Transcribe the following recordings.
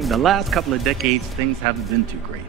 the last couple of decades, things haven't been too great.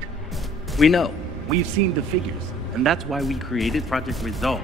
We know. We've seen the figures. And that's why we created Project Resolve.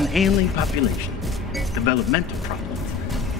An ailing population, developmental problems,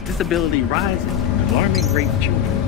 disability rising, alarming rate children,